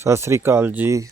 ਸਤਿ ਸ੍ਰੀ ਅਕਾਲ ਜੀ।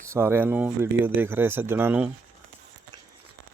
ਸਾਰਿਆਂ ਨੂੰ, ਵੀਡੀਓ ਦੇਖ ਰਹੇ ਸੱਜਣਾ ਨੂੰ।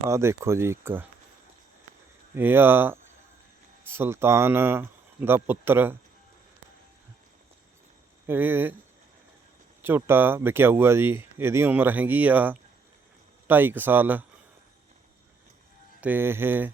ਆਹ ਦੇਖੋ ਜੀ ਇੱਕ। ਇਹ ਆ ਸੁਲਤਾਨ ਦਾ ਪੁੱਤਰ। ਇਹ ਝੋਟਾ ਵਿਕਿਆਊ ਜੀ। ਇਹਦੀ ਉਮਰ ਹੈਗੀ ਆ 2.5 ਸਾਲ। ਤੇ ਇਹ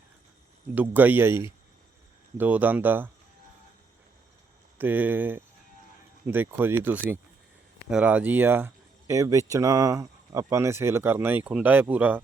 ਦੁੱਗਾ ਹੀ ਆ ਜੀ, ਦੋ ਦੰਦ ਦਾ ਤੇ ਦੇਖੋ ਜੀ ਤੁਸੀਂ। ਰਾਜੀ ਆ। ਇਹ ਵੇਚਣਾ ਆਪਾਂ ਨੇ ਸੇਲ ਕਰਨਾ ਜੀ, ਖੁੰਡਾ ਹੈ ਪੂਰਾ।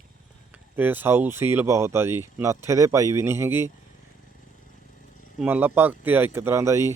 ਤੇ ਸਾਊ ਸੀਲ ਬਹੁਤ ਆ ਜੀ। ਨਾਥੇ ਦੇ ਪਾਈ ਵੀ ਨਹੀਂ ਹੈਗੀ। ਮੰਨ ਲਾ ਭਗਤ ਆ ਇੱਕ ਤਰ੍ਹਾਂ ਦਾ ਜੀ।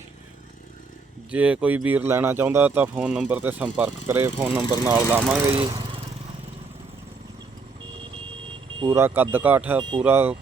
ਜੇ ਕੋਈ ਵੀਰ ਲੈਣਾ ਚਾਹੁੰਦਾ ਤਾਂ ਫੋਨ ਨੰਬਰ ਤੇ ਸੰਪਰਕ ਕਰੇ ਫੋਨ ਨੰਬਰ ਨਾਲ ਲਾਵਾਂਗੇ ਜੀ। ਪੂਰਾ ਕੱਦ ਕਾਠ, ਪੂਰਾ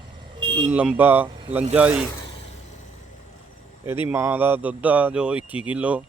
ਲੰਬਾ ਲੰਜਾ ਜੀ। ਇਹਦੀ ਮਾਂ ਦਾ ਦੁੱਧ ਆ ਜੋ 21 ਕਿਲੋ।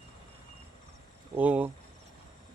ਉਹ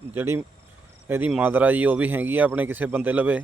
ਜਿਹੜੀ ਇਹਦੀ ਮਾਦਰ ਆ ਜੀ ਉਹ ਵੀ ਹੈਗੀ ਆ, ਆਪਣੇ ਕਿਸੇ ਬੰਦੇ ਲਵੇ।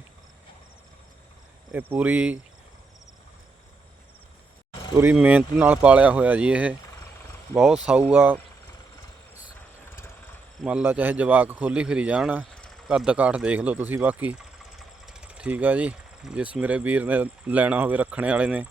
ਇਹ ਪੂਰੀ ਪੂਰੀ ਮਿਹਨਤ ਨਾਲ ਪਾਲਿਆ ਹੋਇਆ ਜੀ ਇਹ। ਬਹੁਤ ਸਾਊ ਆ। ਮੰਨ ਲਾ ਚਾਹੇ ਜਵਾਕ ਖੋਲੀ ਫਿਰੀ ਜਾਣ, ਕੱਦ ਕਾਠ ਦੇਖ ਲਓ ਤੁਸੀਂ ਬਾਕੀ। ਠੀਕ ਆ ਜੀ, ਜਿਸ ਮੇਰੇ ਵੀਰ ਨੇ ਲੈਣਾ ਹੋਵੇ ਰੱਖਣੇ ਵਾਲੇ ਨੇ,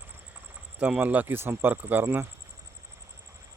ਤਾਂ ਮੰਨ ਲਾ ਕਿ ਸੰਪਰਕ ਕਰਨ।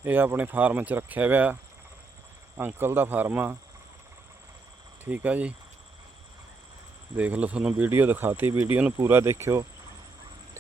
ਇਹ ਆਪਣੇ ਫਾਰਮ 'ਚ ਰੱਖਿਆ ਹੋਇਆ, ਅੰਕਲ ਦਾ ਫਾਰਮ ਆ। ਠੀਕ ਆ ਜੀ। ਦੇਖ ਲਓ ਤੁਹਾਨੂੰ ਵੀਡੀਓ ਦਿਖਾਤੀ, ਵੀਡੀਓ ਨੂੰ ਪੂਰਾ ਦੇਖਿਓ।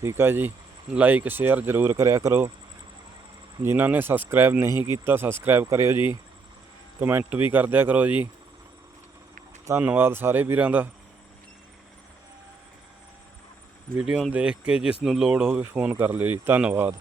ਠੀਕ ਆ ਜੀ। ਲਾਈਕ ਸ਼ੇਅਰ ਜ਼ਰੂਰ ਕਰਿਆ ਕਰੋ। ਜਿਨ੍ਹਾਂ ਨੇ ਸਬਸਕ੍ਰਾਈਬ ਨਹੀਂ ਕੀਤਾ ਸਬਸਕ੍ਰਾਈਬ ਕਰਿਓ ਜੀ। ਕਮੈਂਟ ਵੀ ਕਰ ਦਿਆ ਕਰੋ ਜੀ। ਧੰਨਵਾਦ ਸਾਰੇ ਵੀਰਾਂ ਦਾ। ਵੀਡੀਓ ਨੂੰ ਦੇਖ ਕੇ ਜਿਸ ਨੂੰ ਲੋੜ ਹੋਵੇ ਫੋਨ ਕਰ ਲਿਓ ਜੀ। ਧੰਨਵਾਦ।